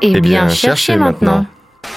Eh, eh bien, cherchez maintenant.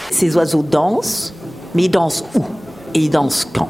Ces oiseaux dansent, mais ils dansent où? Et ils dansent quand?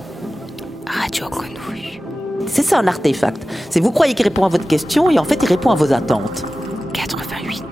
Radio Grenouille. C'est ça un artefact. C'est vous croyez qu'il répond à votre question et en fait il répond à vos attentes. 88.8.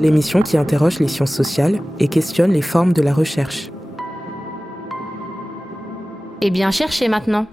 L'émission qui interroge les sciences sociales et questionne les formes de la recherche. Eh bien, cherchez maintenant.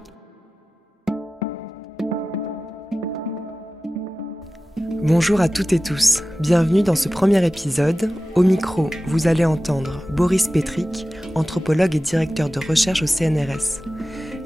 Bonjour à toutes et tous, bienvenue dans ce premier épisode. Au micro, vous allez entendre Boris Petrick, anthropologue et directeur de recherche au CNRS.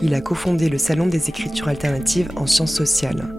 Il a cofondé le Salon des écritures alternatives en sciences sociales.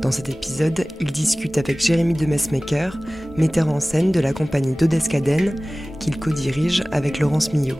Dans cet épisode, il discute avec Jérémy de Messmaker, metteur en scène de la compagnie d'Odescaden, qu'il co-dirige avec Laurence Millot,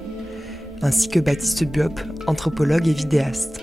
ainsi que Baptiste Buop, anthropologue et vidéaste.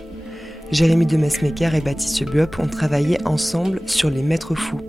Jérémy de Messmaker et Baptiste Buop ont travaillé ensemble sur Les Maîtres Fous,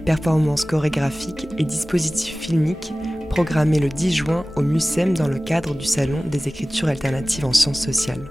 performances chorégraphiques et dispositifs filmiques programmés le 10 juin au MUSEM dans le cadre du Salon des écritures alternatives en sciences sociales.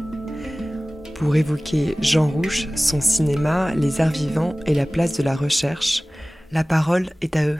Pour évoquer Jean Rouche, son cinéma, les arts vivants et la place de la recherche, la parole est à eux.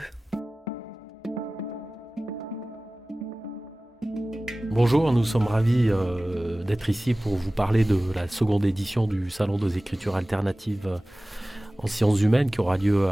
Bonjour, nous sommes ravis euh, d'être ici pour vous parler de la seconde édition du Salon des écritures alternatives en sciences humaines qui aura lieu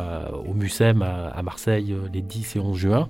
au MUSEM à, Marseille euh, les 10 et 11 juin.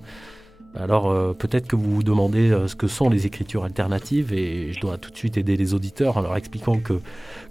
Alors euh, peut-être que vous vous demandez euh, ce que sont les écritures alternatives et je dois tout de suite aider les auditeurs en leur expliquant que,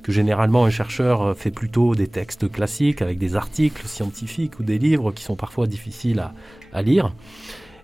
généralement un chercheur fait plutôt des textes classiques avec des articles scientifiques ou des livres qui sont parfois difficiles à lire.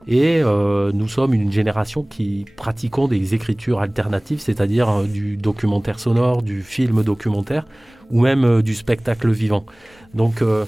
Et nous sommes une génération qui pratiquons des écritures alternatives, c'est-à-dire du documentaire sonore, du film documentaire ou même du spectacle vivant. Donc, euh,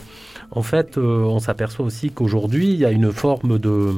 en fait, euh, on s'aperçoit aussi qu'aujourd'hui, il y a une forme de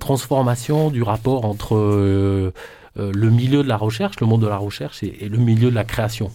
transformation du rapport entre euh, le milieu de la recherche, le monde de la recherche, et, le milieu de la création.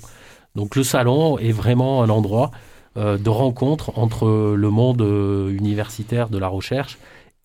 Donc, le salon est vraiment un endroit de rencontre entre le monde universitaire de la recherche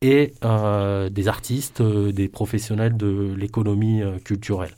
et des artistes, des professionnels de l'économie culturelle.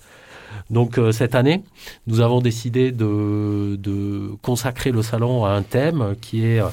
Donc euh, cette année, nous avons décidé de, consacrer le salon à un thème qui est euh,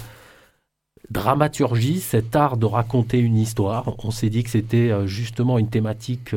dramaturgie, cet art de raconter une histoire. On s'est dit que c'était euh, justement une thématique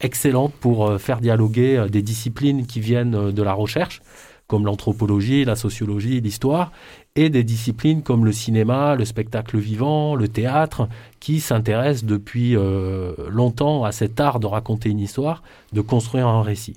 excellente pour faire dialoguer des disciplines qui viennent de la recherche comme l'anthropologie, la sociologie, l'histoire, et des disciplines comme le cinéma, le spectacle vivant, le théâtre, qui s'intéressent depuis euh, longtemps à cet art de raconter une histoire, de construire un récit.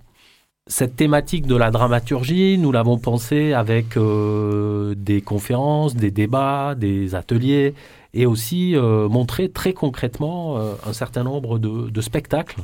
Cette thématique de la dramaturgie, nous l'avons pensée avec euh, des conférences, des débats, des ateliers, et aussi euh, montrer très concrètement un certain nombre de spectacles,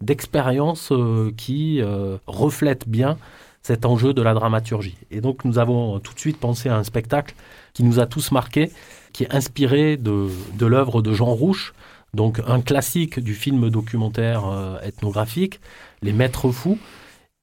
d'expériences qui reflètent bien cet enjeu de la dramaturgie. Et donc nous avons tout de suite pensé à un spectacle qui nous a tous marqués, qui est inspiré de, l'œuvre de Jean Rouche, donc un classique du film documentaire euh, ethnographique, Les Maîtres Fous,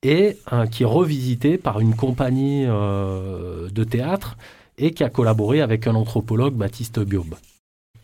et qui est revisité par une compagnie euh, de théâtre et qui a collaboré avec un anthropologue, Baptiste Biob.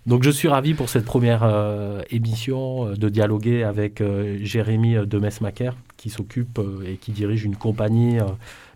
Donc je suis ravi pour cette première euh, émission de dialoguer avec Jérémy Demesmaker, qui s'occupe euh, et qui dirige une compagnie euh,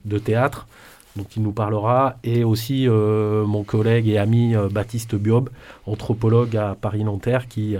de théâtre dont il nous parlera, et aussi euh, mon collègue et ami Baptiste Biob, anthropologue à Paris-Nanterre, qui,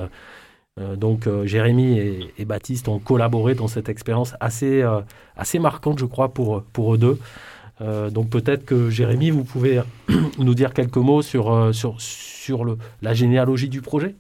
donc Jérémy et, Baptiste ont collaboré dans cette expérience assez, assez marquante, je crois, pour, pour eux deux. donc peut-être que Jérémy, vous pouvez nous dire quelques mots sur, sur, sur le, la généalogie du projet?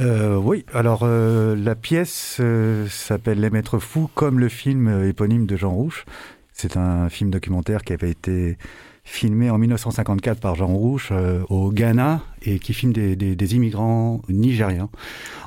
Euh, oui, alors euh, la pièce euh, s'appelle Les Maîtres Fous, comme le film éponyme de Jean Rouche. C'est un film documentaire qui avait été filmé en 1954 par Jean Rouche au Ghana et qui filme des, des, immigrants nigériens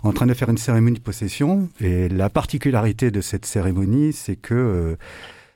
en train de faire une cérémonie de possession. Et la particularité de cette cérémonie, c'est que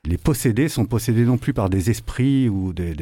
les possédés sont possédés non plus par des esprits ou des,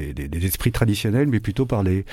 esprits traditionnels, mais plutôt par les,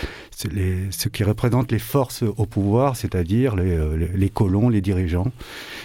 qui représentent les forces au pouvoir, c'est-à-dire les, euh, colons, les dirigeants.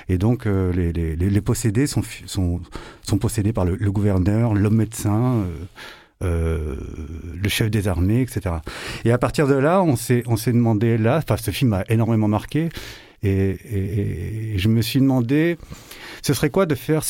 Et donc euh, les, possédés sont, sont, sont possédés par le, gouverneur, l'homme médecin. Euh, le chef des armées, etc. Et à partir de là, on s'est on s'est demandé là, enfin ce film a énormément marqué, Et, je me suis demandé, ce serait quoi de faire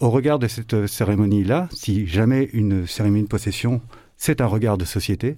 au regard de cette cérémonie-là, si jamais une cérémonie de possession, c'est un regard de société,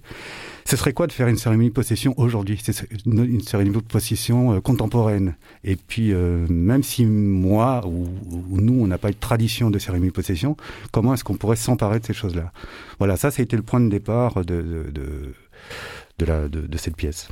ce serait quoi de faire une cérémonie de possession aujourd'hui? C'est une cérémonie de possession euh, contemporaine. Et puis, euh, même si moi ou, nous, on n'a pas de tradition de cérémonie de possession, comment est-ce qu'on pourrait s'emparer de ces choses-là? Voilà, ça, ça a été le point de départ de, de, de cette pièce.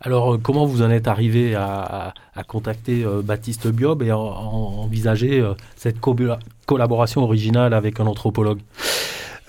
Alors, euh, comment vous en êtes arrivé à, contacter Baptiste Biob et à, envisager cette collaboration originale avec un anthropologue?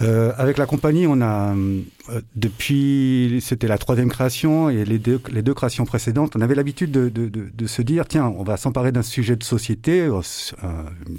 Euh, avec la compagnie, on a euh, depuis, c'était la troisième création et les deux, les deux créations précédentes, on avait l'habitude de, de, de, se dire, tiens, on va s'emparer d'un sujet de société, euh, une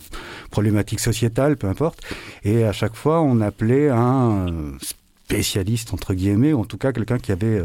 problématique sociétale, peu importe, et à chaque fois, on appelait un spécialiste entre guillemets, ou en tout cas quelqu'un qui avait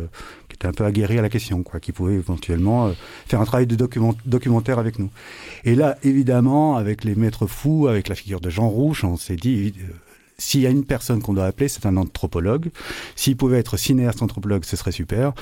était un peu aguerri à la question, quoi, qui pouvait éventuellement faire un travail de document, documentaire avec nous. Et là, évidemment, avec les maîtres fous, avec la figure de Jean Rouche, on s'est dit s'il y a une personne qu'on doit appeler, c'est un anthropologue. S'il pouvait être cinéaste anthropologue, ce serait super.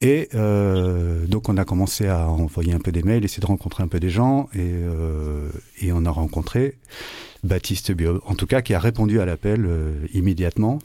Et euh, donc on a commencé à envoyer un peu des mails, essayer de rencontrer un peu des gens, et, euh, on a rencontré Baptiste Bio, en tout cas qui a répondu à l'appel euh, immédiatement,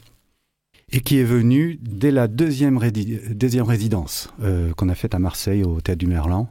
et qui est venu dès la deuxième, deuxième résidence euh, qu'on a faite à Marseille au Théâtre du Merlan.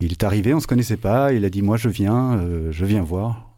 Il est arrivé, on se connaissait pas, il a dit moi je viens, euh, je viens voir.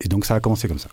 et donc ça a commencé comme ça.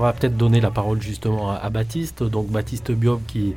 On va peut-être donner la parole justement à, Baptiste. Donc Baptiste Biob qui,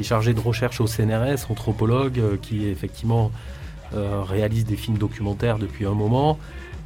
est chargé de recherche au CNRS, anthropologue, euh, qui effectivement euh, réalise des films documentaires depuis un moment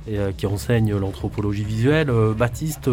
et euh, qui enseigne l'anthropologie visuelle. Baptiste,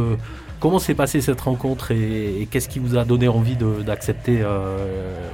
comment s'est passée cette rencontre et, qu'est-ce qui vous a donné envie d'accepter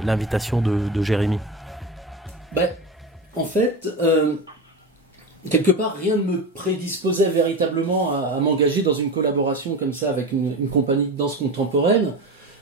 l'invitation de, Jérémy? Ben, En fait, quelque part, rien ne me prédisposait véritablement à, m'engager dans une collaboration comme ça avec une, compagnie de danse contemporaine,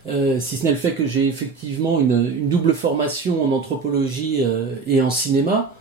euh, si ce n'est le fait que j'ai effectivement une, double formation en anthropologie euh, et en cinéma,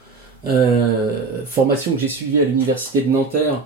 euh, formation que j'ai suivie à l'université de Nanterre,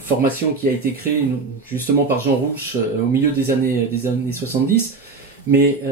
formation qui a été créée justement par Jean Rouche au milieu des années, des années 70, mais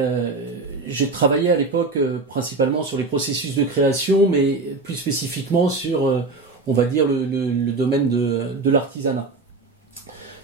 j'ai travaillé à l'époque euh, principalement sur les processus de création, mais plus spécifiquement sur, euh, on va dire, le, domaine de, l'artisanat.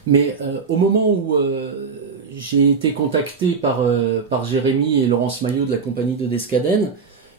Mais euh, au moment où j'ai été contacté par, par Jérémy et Laurence Maillot de la compagnie de Descaden,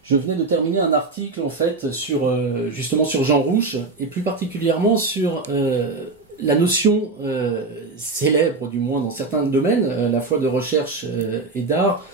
je venais de terminer un article en fait sur justement sur Jean Rouche et plus particulièrement sur la notion célèbre, du moins dans certains domaines, à la fois de recherche et d'art,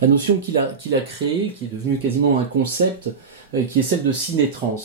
la notion qu'il a, créée, qui est devenue quasiment un concept, euh, qui est celle de ciné-trans.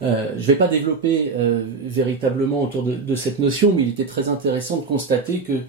Euh, je ne vais pas développer euh, véritablement autour de, cette notion, mais il était très intéressant de constater que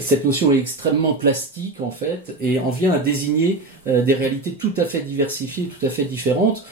cette notion est extrêmement plastique en fait et en vient à désigner des réalités tout à fait diversifiées, tout à fait différentes,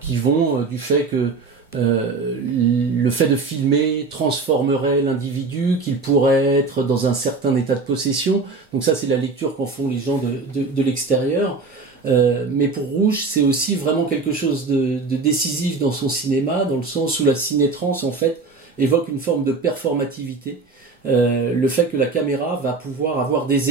qui vont du fait que euh, le fait de filmer transformerait l'individu, qu'il pourrait être dans un certain état de possession. Donc ça, c'est la lecture qu'en font les gens de, l'extérieur. Euh, mais pour Rouge, c'est aussi vraiment quelque chose de, décisif dans son cinéma, dans le sens où la cinétrance, en fait, évoque une forme de performativité. Euh, le fait que la caméra va pouvoir avoir des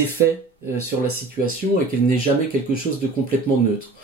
effets sur la situation et qu'elle n'est jamais quelque chose de complètement neutre.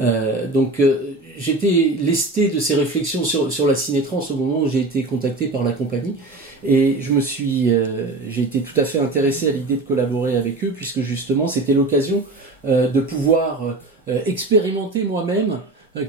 Euh, donc euh, j'étais lesté de ces réflexions sur, sur la cinétrance au moment où j'ai été contacté par la compagnie. Et je me suis, euh, j'ai été tout à fait intéressé à l'idée de collaborer avec eux, puisque justement c'était l'occasion de pouvoir expérimenter moi-même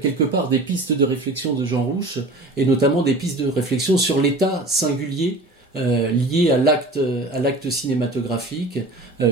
quelque part des pistes de réflexion de Jean Rouche, et notamment des pistes de réflexion sur l'état singulier lié à l'acte à l'acte cinématographique,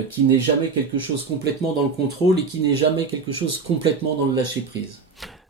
qui n'est jamais quelque chose complètement dans le contrôle et qui n'est jamais quelque chose complètement dans le lâcher prise.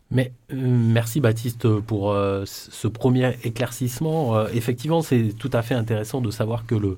Mais merci Baptiste pour ce premier éclaircissement. effectivement, c'est tout à fait intéressant de savoir que le,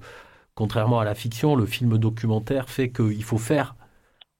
contrairement à la fiction, le film documentaire fait qu'il faut faire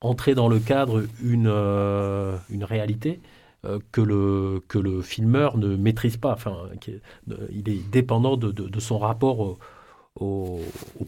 entrer dans le cadre une, euh, une réalité euh, que, le, que le filmeur ne maîtrise pas. Enfin, il est dépendant de, de, son rapport au,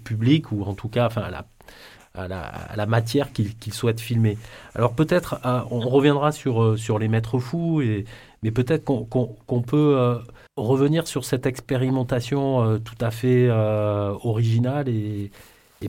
public ou en tout cas enfin, à, la, à, la, matière qu'il souhaite filmer. Alors peut-être, on reviendra sur, euh, sur les maîtres fous, et, mais peut-être qu'on peut revenir sur cette expérimentation tout à fait originale et,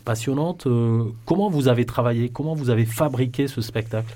passionnante. Euh, comment vous avez travaillé Comment vous avez fabriqué ce spectacle?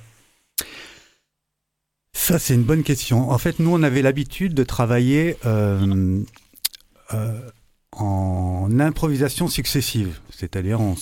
Ça, c'est une bonne question. En fait, nous, on avait l'habitude de travailler euh, euh, en improvisation successive. C'est-à-dire, on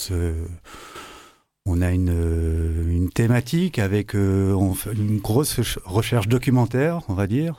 a une, une thématique avec une grosse recherche documentaire, on va dire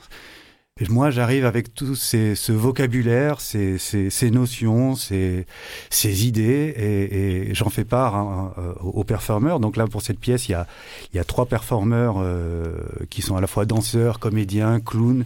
moi, j'arrive avec tout ces, ce vocabulaire, ces, ces, ces notions, ces, ces idées, et, et j'en fais part hein, euh, aux performeurs. Donc là, pour cette pièce, il y a, il y a trois performeurs euh, qui sont à la fois danseurs, comédiens, clowns.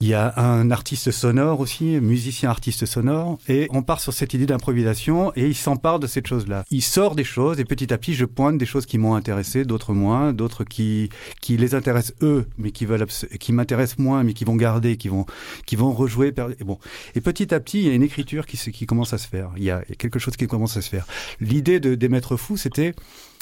Il y a un artiste sonore aussi, musicien artiste sonore, et on part sur cette idée d'improvisation et il s'empare de cette chose-là. Il sort des choses et petit à petit je pointe des choses qui m'ont intéressé, d'autres moins, d'autres qui qui les intéressent eux, mais qui veulent qui m'intéressent moins, mais qui vont garder, qui vont qui vont rejouer. Et bon, et petit à petit il y a une écriture qui qui commence à se faire. Il y a quelque chose qui commence à se faire. L'idée de des maîtres fous, c'était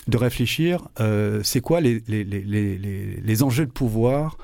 de réfléchir, euh, c'est quoi les les, les, les, les enjeux de pouvoir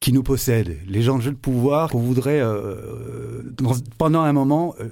qui nous possèdent, les gens de pouvoir qu'on voudrait, euh pendant un moment, euh,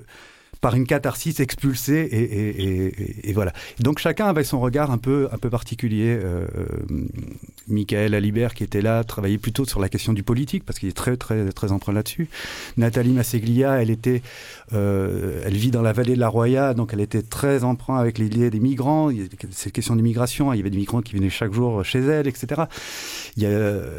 par une catharsis expulsée et, voilà. Donc chacun avait son regard un peu un peu particulier. Euh, euh, Michael Alibert qui était là travaillait plutôt sur la question du politique parce qu'il est très très très emprunt là-dessus. Nathalie Masseglia, elle était, euh, elle vit dans la vallée de la Roya, donc elle était très emprunt avec l'idée des migrants. Cette question d'immigration, il y avait des migrants qui venaient chaque jour chez elle, etc.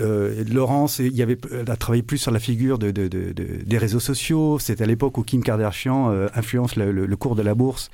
Euh, Laurence, il y avait, a travaillé plus sur la figure de, de, de, des réseaux sociaux. C'est à l'époque où Kim Kardashian euh, influence le, cours de la bourse,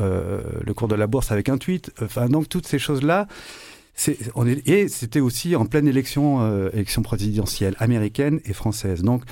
euh, le cours de la bourse avec un tweet. Enfin, donc toutes ces choses-là. On est, et c'était aussi en pleine élection, euh, élection présidentielle américaine et française. Donc,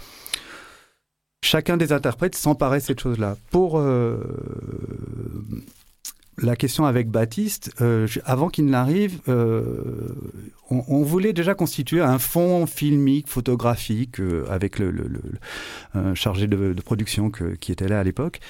chacun des interprètes s'emparait de cette chose-là. Pour la question avec Baptiste, euh, avant qu'il n'arrive, euh, on, voulait déjà constituer un fond filmique, photographique, euh, avec le, chargé de, production qui était là à l'époque,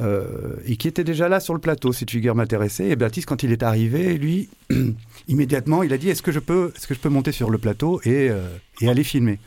euh, et qui était déjà là sur le plateau. Cette figure m'intéressait. Et Baptiste, quand il est arrivé, lui, immédiatement, il a dit est-ce que je peux, est-ce que je peux monter sur le plateau et, aller filmer?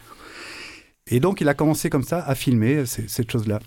Et donc, il a commencé comme ça à filmer cette chose-là.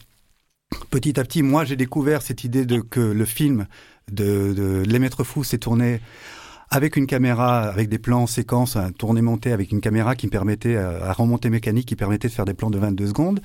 Petit à petit, moi, j'ai découvert cette idée que le film de, de Les Maîtres Fous s'est tourné avec une caméra, avec des plans séquences, un tourné monté avec une caméra qui permettait, à remonter mécanique, qui permettait de faire des plans de 22 secondes.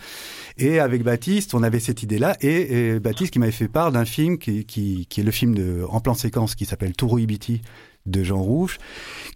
Et avec Baptiste, on avait cette idée-là. Et, Baptiste qui m'avait fait part d'un film qui, qui, qui, est le film de, en plan séquence qui s'appelle Touro Ibiti de Jean Rouge,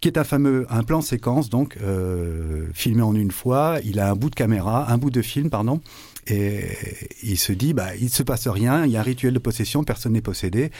qui est un fameux un plan séquence donc euh, filmé en une fois. Il a un bout de caméra, un bout de film, pardon, et il se dit, bah, il se passe rien, il y a un rituel de possession, personne n'est possédé.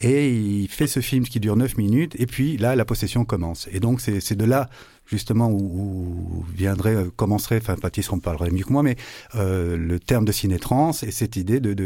Et il fait ce film qui dure 9 minutes, et puis là, la possession commence. Et donc, c'est de là, justement, où, viendrait, euh, commencerait, enfin, Baptiste en parlerait mieux que moi, mais euh, le terme de cinétrans et cette idée de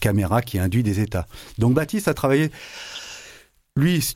caméra qui induit des états. Donc, Baptiste a travaillé, lui,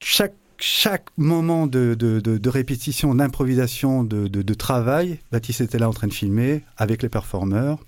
chaque chaque moment de, de, de, de répétition, d'improvisation, de, de, travail, Baptiste était là en train de filmer avec les performeurs.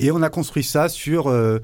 Et on a construit ça sur, euh,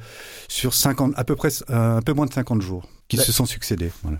sur 50, à peu près un peu moins de 50 jours qui se sont succédés. Voilà.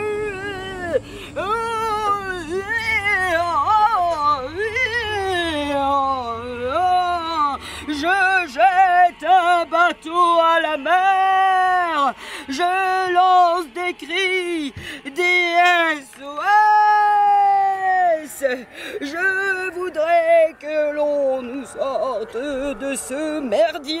Ce merdier.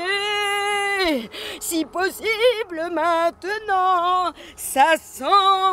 si possible maintenant. Ça sent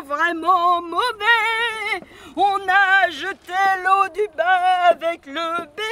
vraiment mauvais. On a jeté l'eau du bain avec le bébé.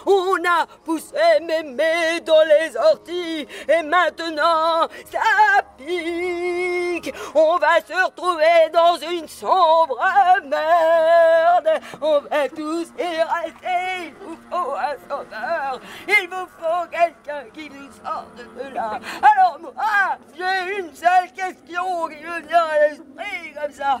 On a poussé mémé dans les orties et maintenant ça pique. On va se retrouver dans une sombre merde. On va tous y rester. Il vous faut un sauveur. Il vous faut quelqu'un qui nous sorte de là. Alors moi, j'ai une seule question qui me vient à l'esprit comme ça.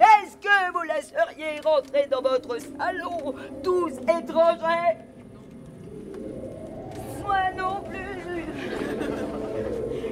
Est-ce que vous laisseriez rentrer dans votre salon tous étrangers? Moi non plus.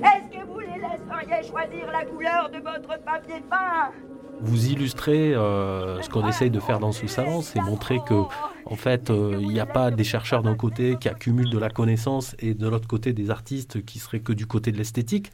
Est-ce que vous les laisseriez choisir la couleur de votre papier peint? Vous illustrez euh, ce qu'on essaye de faire dans ce salon, c'est montrer que en fait, euh, il n'y a pas des chercheurs d'un côté qui accumulent de la connaissance et de l'autre côté des artistes qui seraient que du côté de l'esthétique.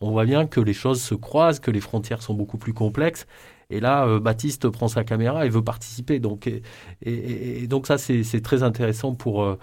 On voit bien que les choses se croisent, que les frontières sont beaucoup plus complexes. Et là, euh, Baptiste prend sa caméra et veut participer. Donc, et, donc ça, c'est très intéressant pour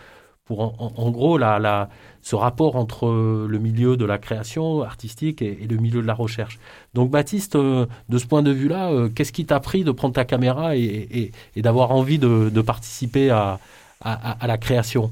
pour en, gros la, ce rapport entre le milieu de la création artistique et, le milieu de la recherche. Donc Baptiste, euh, de ce point de vue-là, euh, qu'est-ce qui t'a pris de prendre ta caméra et, d'avoir envie de, participer à, la création?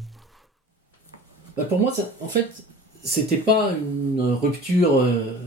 Bah, Pour moi, en fait, c'était pas une rupture euh,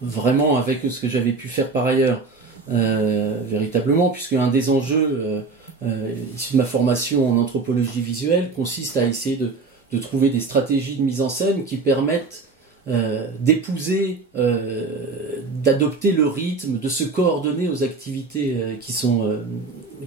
vraiment avec ce que j'avais pu faire par ailleurs, véritablement, puisque un des enjeux euh, issu de ma formation en anthropologie visuelle, consiste à essayer de, trouver des stratégies de mise en scène qui permettent euh, d'épouser, euh, d'adopter le rythme, de se coordonner aux activités qui, sont,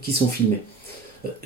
qui sont filmées,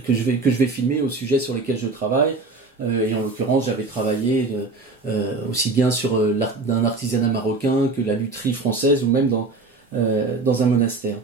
que, je vais, que je vais filmer au sujet sur lesquels je travaille. et en l'occurrence, j'avais travaillé aussi bien sur un artisanat marocain que la lutherie française ou même dans, dans un monastère.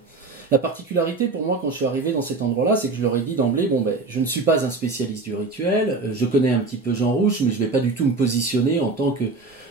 La particularité pour moi quand je suis arrivé dans cet endroit-là, c'est que je leur ai dit d'emblée, bon ben, je ne suis pas un spécialiste du rituel, euh, je connais un petit peu Jean Rouge, mais je ne vais pas du tout me positionner en tant que,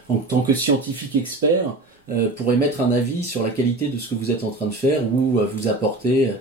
en tant que scientifique expert euh, pour émettre un avis sur la qualité de ce que vous êtes en train de faire ou euh, vous apporter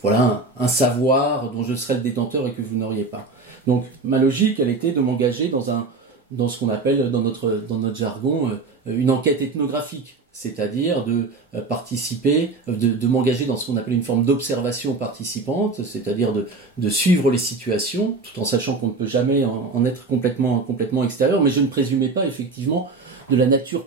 voilà, un, savoir dont je serais le détenteur et que vous n'auriez pas. Donc ma logique, elle était de m'engager dans, un, dans ce qu'on appelle dans notre, dans notre jargon une enquête ethnographique c'est-à-dire de euh, participer, euh, de, m'engager dans ce qu'on appelle une forme d'observation participante, c'est-à-dire de, suivre les situations, tout en sachant qu'on ne peut jamais en, être complètement, complètement extérieur, mais je ne présumais pas effectivement de la nature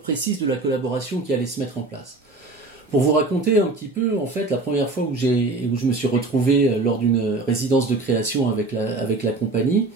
précise de la collaboration qui allait se mettre en place. Pour vous raconter un petit peu, en fait, la première fois où, je me suis retrouvé euh, lors d'une résidence de création avec la, avec la compagnie,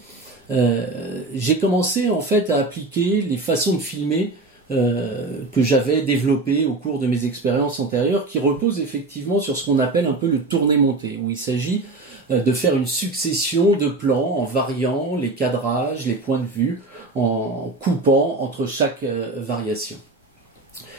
j'ai commencé en fait à appliquer les façons de filmer euh, que j'avais développé au cours de mes expériences antérieures, qui repose effectivement sur ce qu'on appelle un peu le tourné-monté, où il s'agit euh, de faire une succession de plans en variant les cadrages, les points de vue, en coupant entre chaque euh, variation.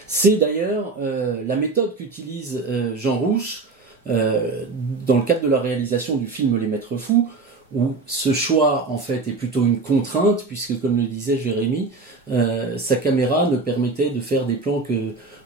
C'est d'ailleurs la méthode qu'utilise Jean Rouche dans le cadre de la réalisation du film Les Maîtres Fous, où ce choix en fait est plutôt une contrainte, puisque comme le disait Jérémy, euh, sa caméra ne permettait de faire des plans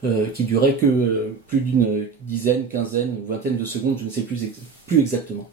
euh, qui duraient que euh, plus d'une dizaine, quinzaine ou vingtaine de secondes, je ne sais plus, plus exactement.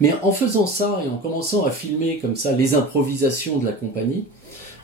Mais en faisant ça et en commençant à filmer comme ça les improvisations de la compagnie,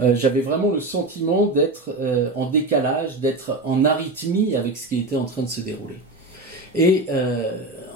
j'avais vraiment le sentiment d'être en décalage, d'être en arythmie avec ce qui était en train de se dérouler. Et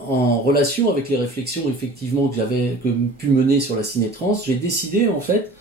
en relation avec les réflexions effectivement que j'avais pu mener sur la cinétrance, j'ai décidé en fait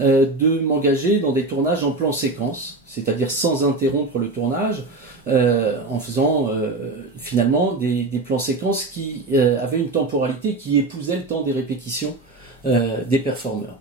euh, de m'engager dans des tournages en plan séquence, c'est-à-dire sans interrompre le tournage, euh, en faisant euh, finalement des, plans séquences qui avaient une temporalité qui épousait le temps des répétitions des performeurs.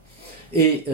Et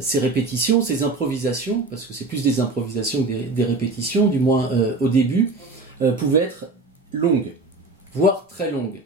ces répétitions, ces improvisations, parce que c'est plus des improvisations que des répétitions, du moins au début, pouvaient être longues, voire très longues.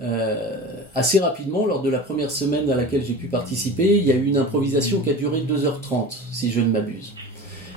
Euh, assez rapidement, lors de la première semaine à laquelle j'ai pu participer, il y a eu une improvisation qui a duré 2h30, si je ne m'abuse.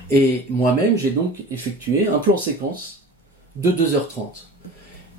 Et moi-même, j'ai donc effectué un plan séquence de 2h30.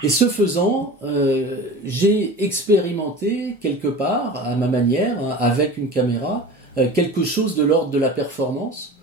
Et ce faisant, euh, j'ai expérimenté quelque part, à ma manière, hein, avec une caméra, euh, quelque chose de l'ordre de la performance,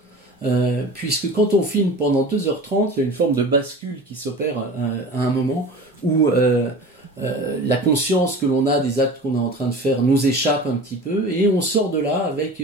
puisque quand on filme pendant 2h30, il y a une forme de bascule qui s'opère à, un moment où euh, la conscience que l'on a des actes qu'on est en train de faire nous échappe un petit peu et on sort de là avec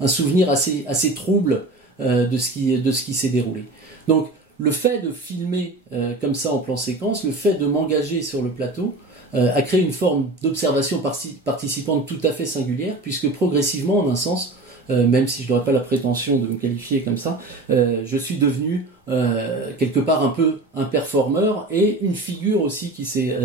un souvenir assez, assez trouble de ce qui, de ce qui s'est déroulé. Donc, le fait de filmer comme ça en plan séquence, le fait de m'engager sur le plateau, a créé une forme d'observation participante tout à fait singulière, puisque progressivement, en un sens, euh, même si je n'aurais pas la prétention de me qualifier comme ça, euh, je suis devenu euh, quelque part un peu un performeur et une figure aussi qui s'est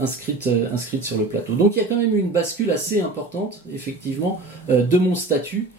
inscrite, inscrite sur le plateau. Donc il y a quand même une bascule assez importante, effectivement, de mon statut.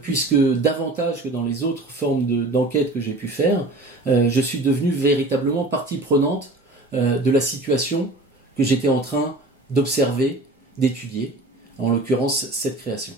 puisque davantage que dans les autres formes d'enquête que j'ai pu faire, je suis devenu véritablement partie prenante de la situation que j'étais en train d'observer, d'étudier, en l'occurrence cette création.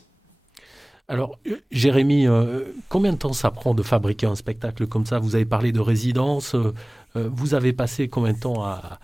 Alors, euh, Jérémy, euh, combien de temps ça prend de fabriquer un spectacle comme ça? Vous avez parlé de résidence. Euh, vous avez passé combien de temps à,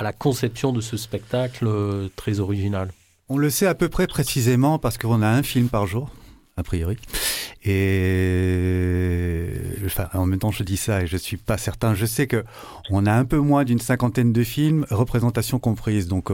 la conception de ce spectacle très original? On le sait à peu près précisément parce qu'on a un film par jour, a priori. Et en même temps, je dis ça et je suis pas certain. Je sais que on a un peu moins d'une cinquantaine de films, représentation comprise. Donc,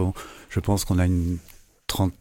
je pense qu'on a une trente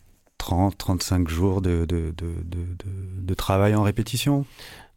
30, 35 jours de, de, de, travail en répétition.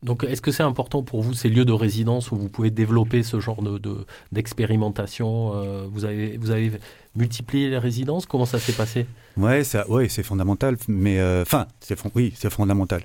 Donc, est-ce que c'est important pour vous ces lieux de résidence où vous pouvez développer ce genre de, d'expérimentation euh, vous, avez, vous avez multiplié les résidences? Comment ça s'est passé? Ouais, ça, ouais, c'est fondamental. Mais euh, enfin, c'est oui, c'est fondamental.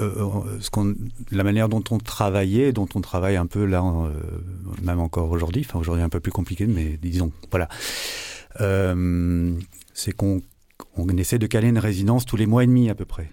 Euh, ce qu'on, la manière dont on travaillait, dont on travaille un peu là, même encore aujourd'hui. Enfin, aujourd'hui un peu plus compliqué, mais disons, voilà. c'est qu'on on essaie de caler une résidence tous les mois et demi à peu près.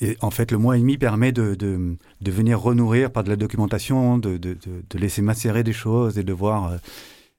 Et en fait, le mois et demi permet de, de, venir renourrir par de la documentation, de, de, laisser macérer des choses et de voir euh,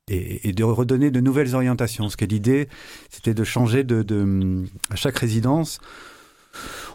et, de redonner de nouvelles orientations. Ce que l'idée, c'était de changer de, à chaque résidence.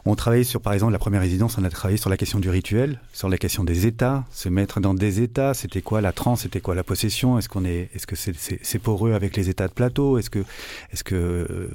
On travaillait sur, par exemple, la première résidence, on a travaillé sur la question du rituel, sur la question des états, se mettre dans des états. C'était quoi la transe C'était quoi la possession Est-ce qu'on est, est-ce que c'est, poreux avec les états de plateau Est-ce que, est-ce que euh,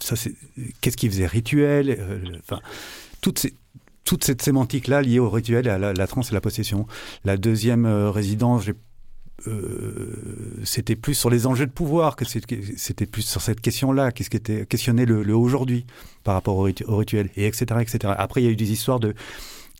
ça, qu'est-ce qui faisait rituel euh, toute cette sémantique-là liée au rituel, à la, la transe et la possession. La deuxième euh, résidence, j'ai euh, c'était plus sur les enjeux de pouvoir que c'était plus sur cette question-là, qu'est-ce qui était questionné le, aujourd'hui par rapport au, rituel, et etc., etc. Après, il y a eu des histoires de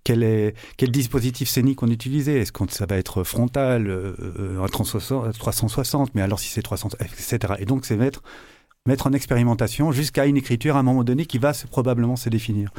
quel, dispositif scénique on utilisait. Est-ce que ça va être frontal, euh, un 360, mais alors si c'est 300, etc. Et donc, c'est mettre en expérimentation jusqu'à une écriture à un moment donné qui va probablement se définir.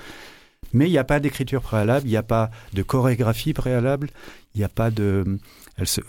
Mais il n'y a pas d'écriture préalable, il n'y a pas de chorégraphie préalable, il n'y a pas de elle se,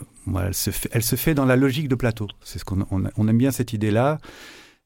elle, se fait, elle se fait dans la logique de plateau. C'est ce qu'on on, aime bien cette idée-là.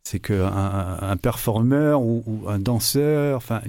C'est qu'un un performeur ou, un danseur enfin,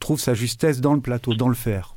trouve sa justesse dans le plateau, dans le faire.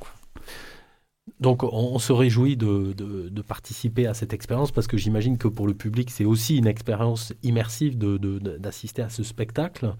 Donc on, se réjouit de, de, participer à cette expérience parce que j'imagine que pour le public c'est aussi une expérience immersive d'assister à ce spectacle.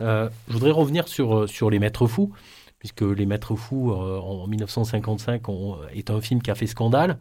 Euh, je voudrais revenir sur, sur Les Maîtres Fous, puisque Les Maîtres Fous euh, en 1955 est un film qui a fait scandale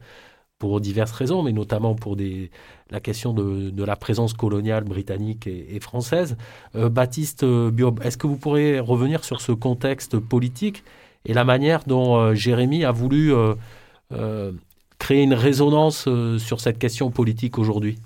pour diverses raisons, mais notamment pour des, la question de, de la présence coloniale britannique et, française. Euh, Baptiste euh, Biob, est-ce que vous pourrez revenir sur ce contexte politique et la manière dont euh, Jérémy a voulu créer une résonance sur cette question politique aujourd'hui?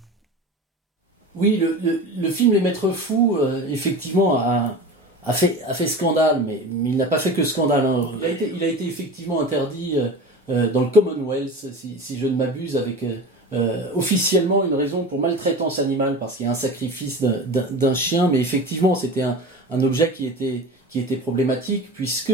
Oui, le, le, film Les Maîtres Fous, effectivement, a, a, fait, a fait scandale, mais, mais il n'a pas fait que scandale. Hein. Il, a été, il, a été, effectivement interdit euh, dans le Commonwealth, si, je ne m'abuse, avec euh, euh, officiellement une raison pour maltraitance animale, parce qu'il y a un sacrifice d'un chien, mais effectivement c'était un, objet qui était, qui était problématique, puisque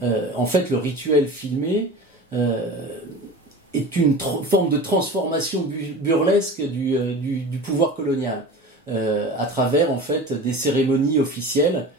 en fait le rituel filmé est une forme de transformation burlesque du, du pouvoir colonial, à travers en fait des cérémonies officielles euh,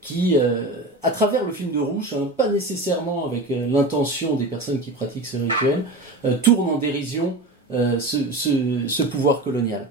qui, euh, à travers le film de Rouge, hein, pas nécessairement avec euh, l'intention des personnes qui pratiquent ce rituel, tourne en dérision ce, pouvoir colonial,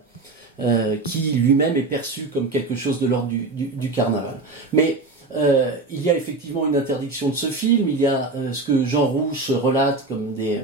qui lui-même est perçu comme quelque chose de l'ordre du, carnaval. Mais il y a effectivement une interdiction de ce film, il y a ce que Jean Rouge relate comme des,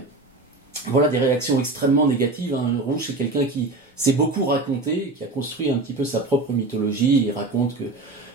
voilà, des réactions extrêmement négatives. Hein. Rouge est quelqu'un qui s'est beaucoup raconté, qui a construit un petit peu sa propre mythologie, il raconte que euh,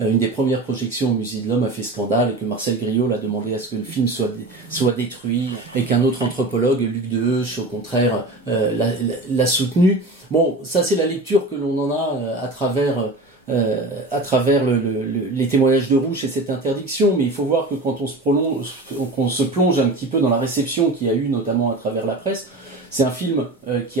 une des premières projections au Musée de l'Homme a fait scandale et que Marcel Griot a demandé à ce que le film soit, soit détruit et qu'un autre anthropologue, Luc Deheusch, au contraire, euh, l'a soutenu. Bon, ça c'est la lecture que l'on en a euh, à travers à travers les témoignages de Rouge et cette interdiction, mais il faut voir que quand on se plonge un petit peu dans la réception qu'il y a eu, notamment à travers la presse, c'est un film qui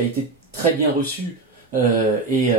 a été très bien reçu et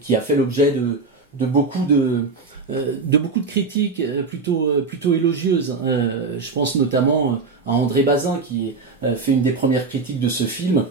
qui a fait l'objet de, de beaucoup de, de beaucoup de critiques plutôt, plutôt élogieuses. je pense notamment à André Bazin qui fait une des premières critiques de ce film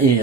et,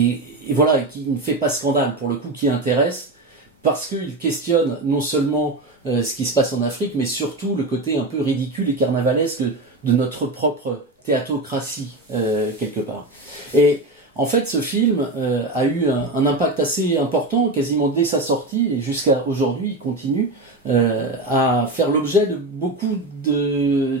voilà, qui ne fait pas scandale pour le coup, qui intéresse parce qu'il questionne non seulement ce qui se passe en Afrique, mais surtout le côté un peu ridicule et carnavalesque de notre propre théatocratie quelque part. Et en fait, ce film euh, a eu un, impact assez important, quasiment dès sa sortie, et jusqu'à aujourd'hui, il continue euh, à faire l'objet de beaucoup de,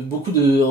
beaucoup de,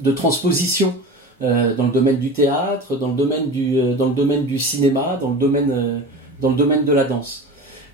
de transpositions euh, dans le domaine du théâtre, dans le domaine du, dans le domaine du cinéma, dans le domaine, dans le domaine de la danse.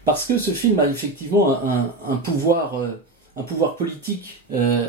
Parce que ce film a effectivement un, pouvoir, un pouvoir politique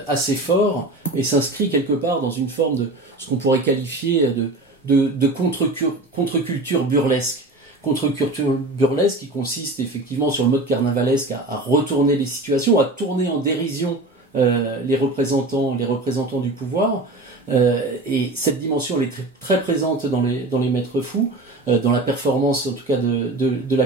assez fort et s'inscrit quelque part dans une forme de ce qu'on pourrait qualifier de de, contre-culture burlesque. Contre-culture burlesque qui consiste effectivement sur le mode carnavalesque à, retourner les situations, à tourner en dérision euh, les, représentants, les représentants du pouvoir. Euh, et cette dimension elle est très, présente dans les, dans les Maîtres Fous, euh, dans la performance en tout cas de, de, la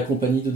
compagnie de.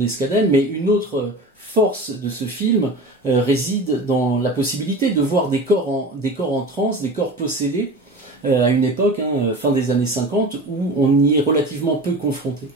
Mais une autre force de ce film réside dans la possibilité de voir des corps en, des corps en transe, des corps possédés, à une époque, hein, euh, fin des années 50, où on y est relativement peu confronté.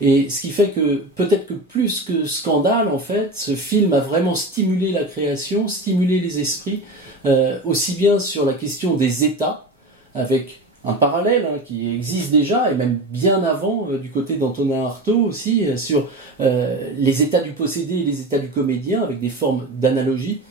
Et ce qui fait que peut-être que plus que scandale, en fait, ce film a vraiment stimulé la création, stimulé les esprits, euh, aussi bien sur la question des États, avec un parallèle hein, qui existe déjà, et même bien avant, du côté d'Antonin Artaud aussi, sur les états du possédé et les états du comédien, avec des formes d'analogie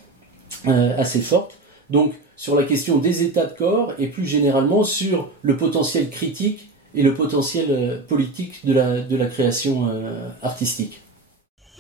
assez fortes. Donc, sur la question des états de corps et plus généralement sur le potentiel critique et le potentiel euh, politique de la, de la création euh, artistique.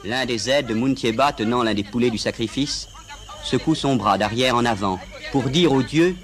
L'un des aides de Muntieba tenant l'un des poulets du sacrifice secoue son bras d'arrière en avant pour dire au Dieu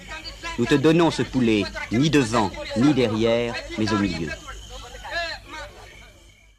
Nous te donnons ce poulet, ni devant, ni derrière, mais au milieu.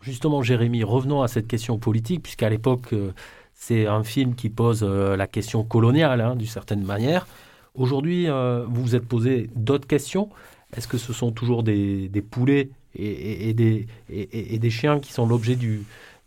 Justement, Jérémy, revenons à cette question politique, puisqu'à l'époque, euh, c'est un film qui pose la question coloniale, hein, d'une certaine manière. Aujourd'hui, euh, vous vous êtes posé d'autres questions. Est-ce que ce sont toujours des, poulets et, des, chiens qui sont l'objet du,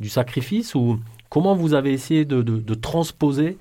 sacrifice ou comment vous avez essayé de, transposer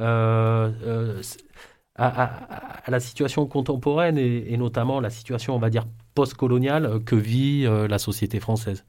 euh, euh, à, la situation contemporaine et, notamment la situation, on va dire, post-coloniale que vit la société française?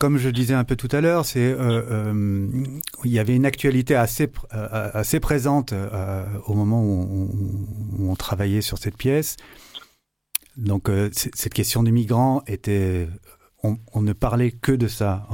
Comme je disais un peu tout à l'heure, c'est euh, euh, il y avait une actualité assez euh, assez présente au moment où on, travaillait sur cette pièce. Donc cette question des migrants était, on, ne parlait que de ça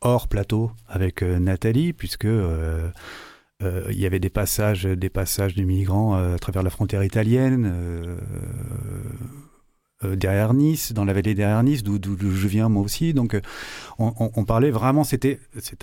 hors plateau avec Nathalie, puisque il y avait des passages, des passages de migrants à travers la frontière italienne derrière Nice, dans la vallée derrière Nice, d'où je viens moi aussi. Donc, euh, on, parlait vraiment, c'était,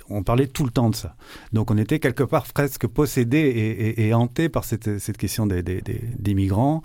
on parlait tout le temps de ça. Donc, on était quelque part presque possédé et, et, hanté par cette, question des, migrants.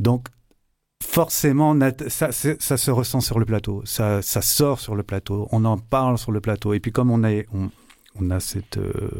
Donc, forcément, ça, se ressent sur le plateau, ça, ça, sort sur le plateau, on en parle sur le plateau. Et puis, comme on a, on, a cette, euh,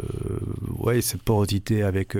ouais, cette porosité avec.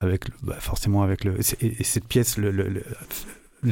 avec bah, forcément avec le et, cette pièce le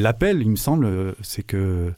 l'appel, il me semble, c'est que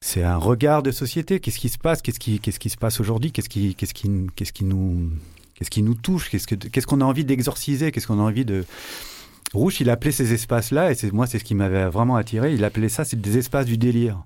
c'est un regard de société. Qu'est-ce qui se passe? Qu'est-ce qui, qu'est-ce qui se passe aujourd'hui? Qu'est-ce qui, qu'est-ce qui, qu'est-ce qui nous, qu'est-ce qui nous touche? Qu'est-ce que, qu'est-ce qu'on a envie d'exorciser? Qu'est-ce qu'on a envie de Rouge, il appelait ces espaces-là, et c'est moi, c'est ce qui m'avait vraiment attiré. Il appelait ça, c'est des espaces du délire.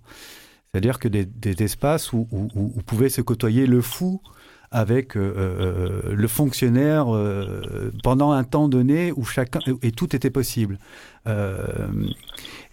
C'est-à-dire que des, des espaces où, où, où, pouvait se côtoyer le fou avec euh, euh, le fonctionnaire euh, pendant un temps donné où chacun et tout était possible.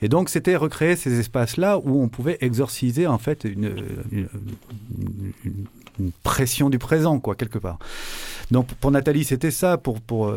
et donc c'était recréer ces espaces-là où on pouvait exorciser en fait une, pression du présent quoi quelque part. Donc pour Nathalie c'était ça, pour pour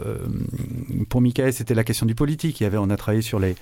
pour Michael c'était la question du politique. Il y avait on a travaillé sur les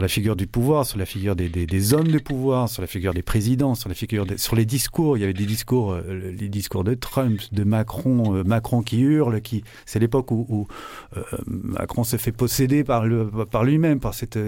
sur la figure du pouvoir, sur la figure des, hommes de pouvoir, sur la figure des présidents, sur la figure sur les discours. Il y avait des discours, euh, les discours de Trump, de Macron, euh, Macron qui hurle, c'est l'époque où, euh, Macron se fait posséder par lui-même, par cette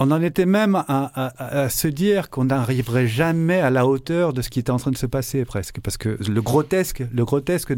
on en était même à, se dire qu'on n'arriverait jamais à la hauteur de ce qui était en train de se passer presque, parce que le grotesque, le grotesque,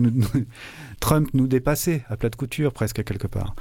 Trump nous dépassait à plat de couture presque quelque part.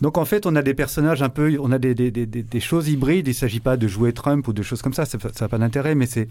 Donc en fait, on a des personnages un peu, on a des, des, choses hybrides. Il ne s'agit pas de jouer Trump ou de choses comme ça, ça n'a pas d'intérêt, mais c'est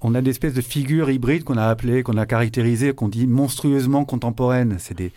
on a des espèces de figures hybrides qu'on a appelées, qu'on a caractérisées, qu'on dit monstrueusement contemporaines. C'est des,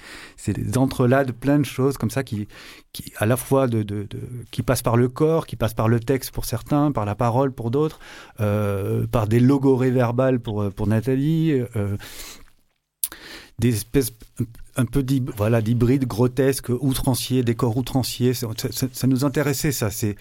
des entrelacs plein de choses comme ça qui, qui à la fois de, de, qui passent par le corps, qui passent par le texte pour certains, par la parole pour d'autres, euh, par des logos verbales pour pour Nathalie. Euh, des espèces un peu voilà d'hybrides grotesques, outranciers, des corps outranciers. Ça, ça nous intéressait, ça. C'est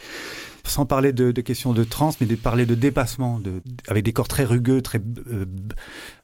sans parler de, questions de trans, mais de parler de dépassement, de, avec des corps très rugueux, très euh,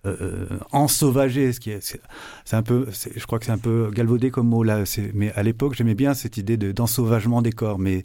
euh, ensauvagés. Ce qui est, c'est un peu, je crois que c'est un peu galvaudé comme mot là. Mais à l'époque, j'aimais bien cette idée de, d'ensauvagement des corps. Mais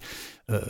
euh,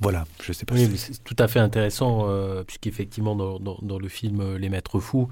voilà, je sais pas. Oui, c'est tout à fait intéressant, puisqu'effectivement, dans, dans, le film Les Maîtres Fous,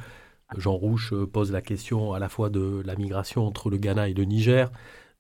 Jean Rouche pose la question à la fois de la migration entre le Ghana et le Niger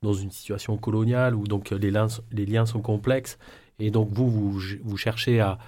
dans une situation coloniale où donc les liens, les liens sont complexes et donc vous, vous, cherchez à,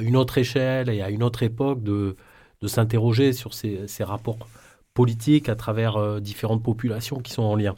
une autre échelle et à une autre époque de, de s'interroger sur ces, rapports politiques à travers euh, différentes populations qui sont en lien.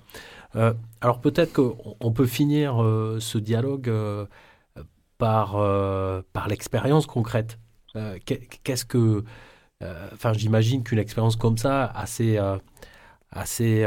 Euh, alors peut-être qu'on peut finir euh, ce dialogue par, par l'expérience concrète. Qu'est-ce que... Enfin, j'imagine qu'une expérience comme ça, assez... assez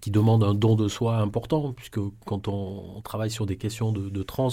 qui demande un don de soi important, puisque quand on, travaille sur des questions de, trans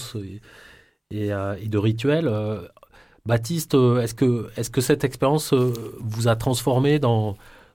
et, euh, de rituels, euh, Baptiste, euh, est-ce que, est que cette expérience vous a transformé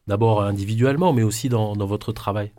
d'abord individuellement, mais aussi dans, votre travail?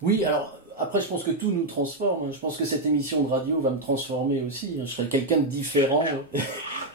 Oui, alors après, je pense que tout nous transforme. Je pense que cette émission de radio va me transformer aussi. Je serai quelqu'un de différent.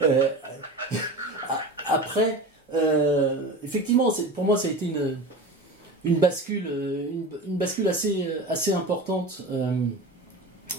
après, effectivement, pour moi, ça a été une une bascule, euh, une, bascule assez, assez importante. Euh,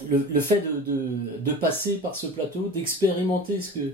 le, fait de, de, passer par ce plateau, d'expérimenter ce que,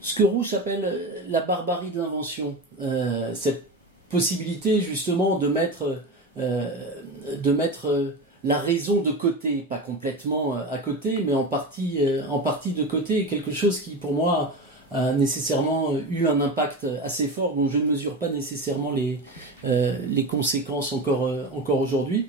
ce que Rouge appelle la barbarie de l'invention. Euh, cette possibilité justement de mettre, de mettre la raison de côté, pas complètement à côté, mais en partie, en partie de côté, quelque chose qui pour moi a nécessairement eu un impact assez fort dont je ne mesure pas nécessairement les, euh, les conséquences encore, euh, encore aujourd'hui.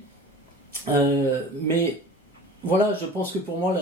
Euh, mais voilà, je pense que pour moi,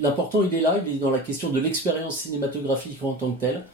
l'important, il est là, il est dans la question de l'expérience cinématographique en tant que telle,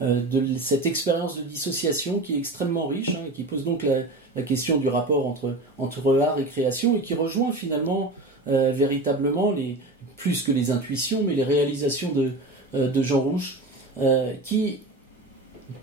de cette expérience de dissociation qui est extrêmement riche, hein, et qui pose donc la, question du rapport entre, entre art et création, et qui rejoint finalement véritablement, les, plus que les intuitions, mais les réalisations de, de Jean Rouge, qui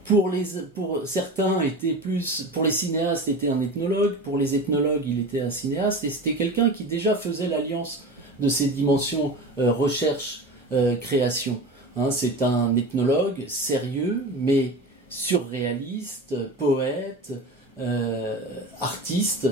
pour, les, pour certains était plus, pour les cinéastes était un ethnologue, pour les ethnologues il était un cinéaste, et c'était quelqu'un qui déjà faisait l'alliance de ces dimensions euh, recherche-création. Euh, hein, c'est un ethnologue sérieux, mais surréaliste, poète, euh, artiste,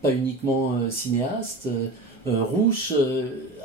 pas uniquement cinéaste. Rouge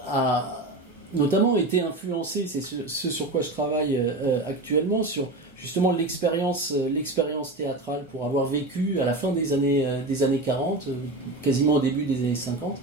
a notamment été influencé, c'est ce, sur quoi je travaille actuellement, sur justement l'expérience euh, l'expérience théâtrale pour avoir vécu à la fin des années euh, des années 40 euh, quasiment au début des années 50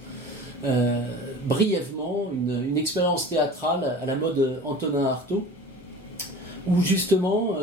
brièvement une, expérience théâtrale à la mode Antonin Artaud où justement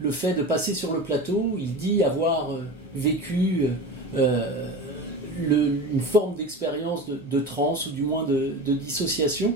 le fait de passer sur le plateau il dit avoir vécu une forme d'expérience de, de transe ou du moins de, dissociation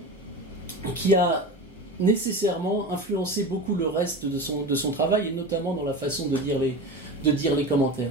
qui a nécessairement influencé beaucoup le reste de son, de son travail, et notamment dans la façon de dire les, de dire les commentaires.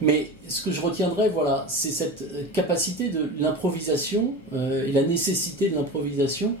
Mais ce que je retiendrai, voilà, c'est cette capacité de l'improvisation euh, et la nécessité de l'improvisation,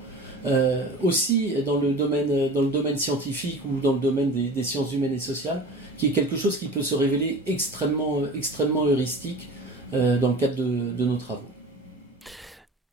euh, aussi dans le, domaine, dans le domaine scientifique ou dans le domaine des, sciences humaines et sociales, qui est quelque chose qui peut se révéler extrêmement, extrêmement heuristique euh, dans le cadre de, de nos travaux.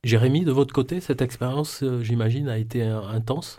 Jérémy, de votre côté, cette expérience, j'imagine, a été intense?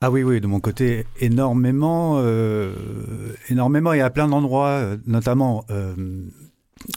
Ah oui, oui, de mon côté, énormément, euh, énormément et à plein d'endroits, euh, notamment euh,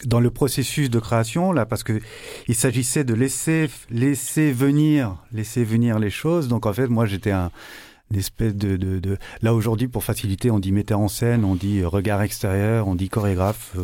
dans le processus de création, là, parce que il s'agissait de laisser, laisser venir, laisser venir les choses. Donc en fait, moi, j'étais un, une espèce de, de, de... là aujourd'hui, pour faciliter, on dit metteur en scène, on dit regard extérieur, on dit chorégraphe.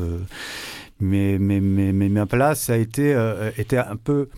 mais, mais, mais, mais ma place a été, était un peu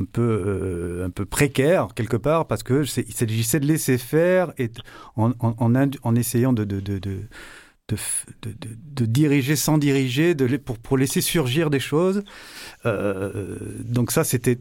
un peu, un peu précaire quelque part parce que il s'agissait de laisser faire et en, en, essayant de, de, de, de de, diriger sans diriger, de, pour, pour laisser surgir des choses. Euh, donc ça, c'était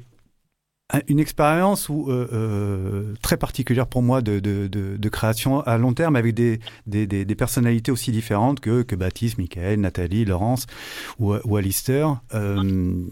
une expérience où, euh, euh, très particulière pour moi de, de, de, création à long terme avec des, des, des, personnalités aussi différentes que, que Baptiste, Michael, Nathalie, Laurence ou, ou Alistair. Euh,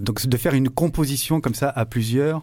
donc de faire une composition comme ça à plusieurs,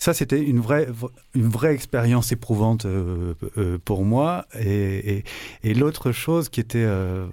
ça, c'était une vraie, une vraie expérience éprouvante euh, euh, pour moi. Et, et, et l'autre chose qui était, euh,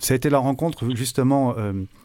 ça a été la rencontre justement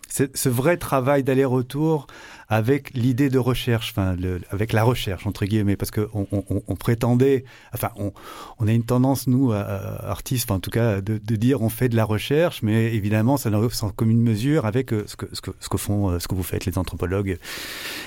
ce vrai travail d'aller-retour avec l'idée de recherche, enfin, avec la recherche entre guillemets, parce que on, prétendait, enfin, on, a une tendance nous, artistes, en tout cas, de, dire on fait de la recherche, mais évidemment, ça n'arrive sans commune mesure avec euh, ce que, ce que, ce que font, euh, ce que vous faites les anthropologues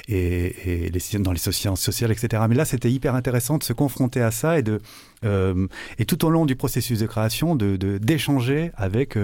et, et les dans les sciences sociales, etc. Mais là, c'était hyper intéressant de se confronter à ça et de euh, et tout au long du processus de création, de d'échanger avec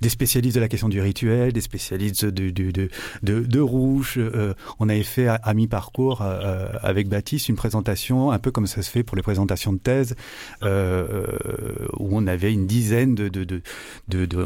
des spécialistes de la question du rituel, des spécialistes de, de, de rouge. Euh, on avait fait à, mi-parcours avec Baptiste une présentation, un peu comme ça se fait pour les présentations de thèse, où on avait une dizaine de,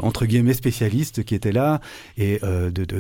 entre guillemets spécialistes qui étaient là et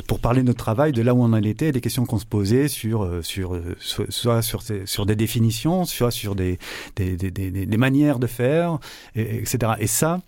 pour parler de notre travail, de là où on en était, des questions qu'on se posait sur sur soit sur sur des définitions, soit sur des, des, manières de faire, et, etc. Et ça,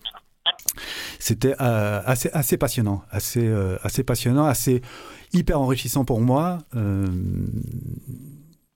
c'était euh, assez, assez passionnant, assez, euh, assez passionnant, assez hyper enrichissant pour moi. Euh,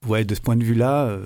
ouais, de ce point de vue-là.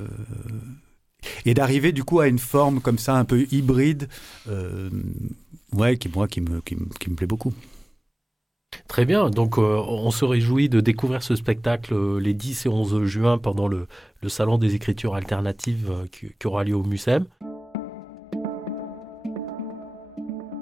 et d'arriver du coup à une forme comme ça, un peu hybride, ouais, qui, moi, qui me, qui, plaît beaucoup. Très bien, donc on se réjouit de découvrir ce spectacle les 10 et 11 juin pendant le, le salon des écritures alternatives euh, qui, aura lieu au MUSEM.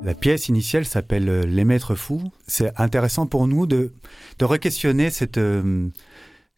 La pièce initiale s'appelle euh, Les Maîtres Fous. C'est intéressant pour nous de, de re-questionner cette, euh,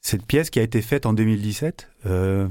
cette pièce qui a été faite en 2017 euh,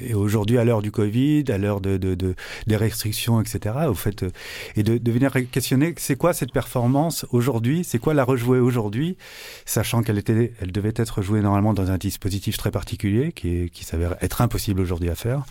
et aujourd'hui à l'heure du Covid, à l'heure de, de, de, des restrictions, etc. Au fait, euh, et de, de venir questionner c'est quoi cette performance aujourd'hui, c'est quoi la rejouer aujourd'hui, sachant qu'elle était, elle devait être jouée normalement dans un dispositif très particulier qui, qui s'avère être impossible aujourd'hui à faire.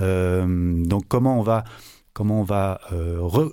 Euh, donc comment on va, comment on va re,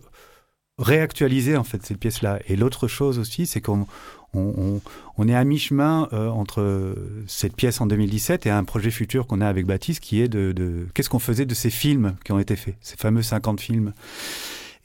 réactualiser en fait cette pièce-là. Et l'autre chose aussi, c'est qu'on on, est à mi-chemin euh, entre cette pièce en 2017 et un projet futur qu'on a avec Baptiste qui est de, qu'est-ce qu'on faisait de ces films qui ont été faits, ces fameux 50 films.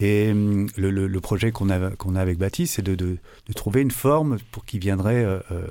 Et hum, le, projet qu'on a, qu'on a avec Baptiste, c'est de, trouver une forme pour qui viendrait euh, euh,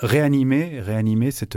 réanimer, réanimer cette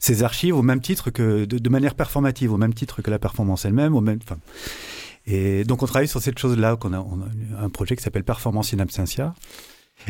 ces archives au même titre que de, manière performative, au même titre que la performance elle-même, au même, enfin, et donc on travaille sur cette chose-là, qu'on a, on a un projet qui s'appelle Performance in Absentia.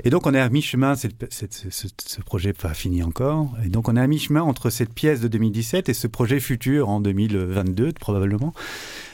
Et donc on est à mi-chemin, ce, ce projet pas fini encore, et donc on est à mi-chemin entre cette pièce de 2017 et ce projet futur en 2022 probablement.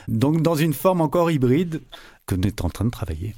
Donc dans une forme encore hybride que nous est en train de travailler.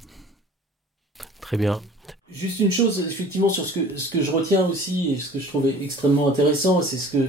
Très bien. Juste une chose, effectivement, sur ce que, ce que je retiens aussi et ce que je trouvais extrêmement intéressant, c'est ce que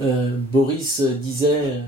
euh, Boris disait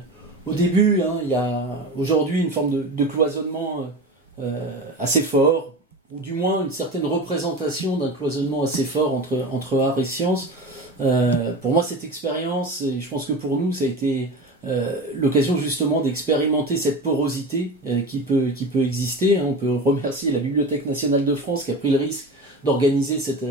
au début, hein, il y a aujourd'hui une forme de, cloisonnement euh, assez fort, ou du moins une certaine représentation d'un cloisonnement assez fort entre, art et science. Euh, pour moi, cette expérience, et je pense que pour nous, ça a été euh, l'occasion justement d'expérimenter cette porosité qui, peut, qui peut exister. Hein. On peut remercier la Bibliothèque nationale de France qui a pris le risque d'organiser cette,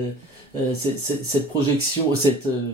euh, cette, projection, cette euh,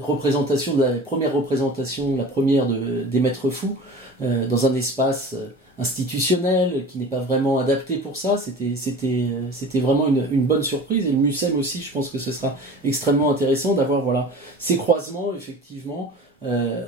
représentation, de la première représentation, la première de, des maîtres fous, euh, dans un espace institutionnel qui n'est pas vraiment adapté pour ça. C'était, vraiment une, une, bonne surprise. Et le MUSEM aussi, je pense que ce sera extrêmement intéressant d'avoir voilà, ces croisements, effectivement,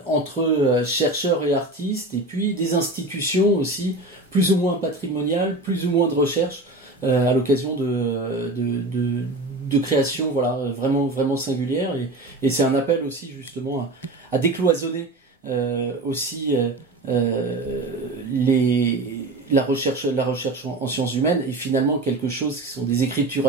entre chercheurs et artistes, et puis des institutions aussi, plus ou moins patrimoniales, plus ou moins de recherche, à l'occasion de, de, de, de création voilà, vraiment, vraiment singulière. Et, c'est un appel aussi justement à, décloisonner euh, aussi euh, euh, les, la recherche, la recherche en, sciences humaines et finalement quelque chose qui sont des écritures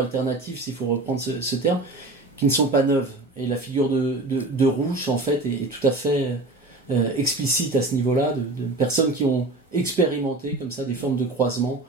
alternatives, s'il faut reprendre ce, terme, qui ne sont pas neuves. Et la figure de, de, de Rouge, en fait, est, tout à fait explicite à ce niveau-là, de, de, personnes qui ont expérimenté comme ça des formes de croisement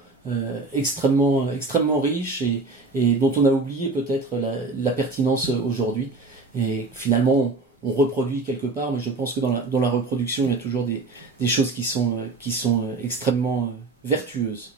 extrêmement, extrêmement riche et, dont on a oublié peut-être la, pertinence aujourd'hui. Et finalement, on, reproduit quelque part, mais je pense que dans la, reproduction, il y a toujours des, choses qui sont, qui sont extrêmement vertueuses.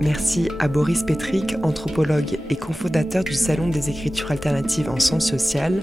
Merci à Boris Petrick, anthropologue et cofondateur du Salon des écritures alternatives en sciences sociales,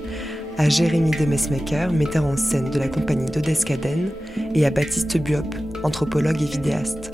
à Jérémy Demesmaker, metteur en scène de la compagnie d'Odescaden, et à Baptiste Buop, anthropologue et vidéaste.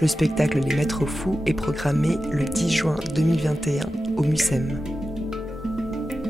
Le spectacle Les Maîtres Fous est programmé le 10 juin 2021 au MUSEM.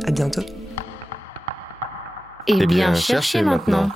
À bientôt. Et eh bien, cherchez maintenant.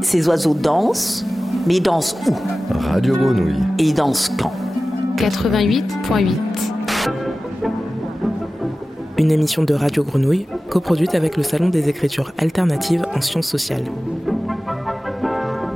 Ces oiseaux dansent, mais ils dansent où? Radio Grenouille. Et ils dansent quand? 88.8. Une émission de Radio Grenouille, coproduite avec le Salon des écritures alternatives en sciences sociales.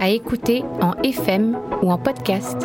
À écouter en FM ou en podcast.